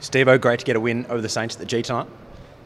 Stevo, great to get a win over the Saints at the G tonight.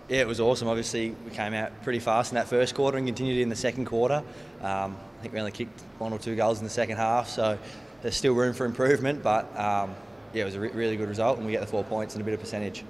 Yeah, it was awesome. Obviously, we came out pretty fast in that first quarter and continued in the second quarter. Um, I think we only kicked one or two goals in the second half, so there's still room for improvement. But um, yeah, it was a re- really good result, and we get the four points and a bit of percentage.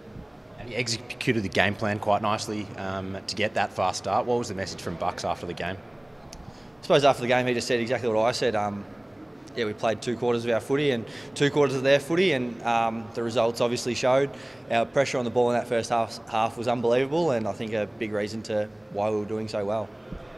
And you executed the game plan quite nicely um, to get that fast start. What was the message from Bucks after the game? I suppose after the game, he just said exactly what I said. Um, yeah, we played two quarters of our footy and two quarters of their footy, and um, the results obviously showed. Our pressure on the ball in that first half, half was unbelievable, and I think a big reason to why we were doing so well.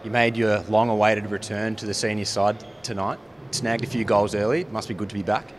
You made your long awaited return to the senior side tonight, snagged a few goals early. It must be good to be back.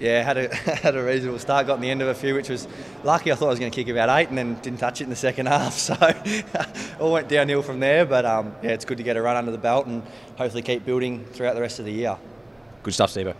Yeah, had a had a reasonable start. Got in the end of a few, which was lucky. I thought I was going to kick about eight, and then didn't touch it in the second half. So all went downhill from there. But um, yeah, it's good to get a run under the belt and hopefully keep building throughout the rest of the year. Good stuff, Steve.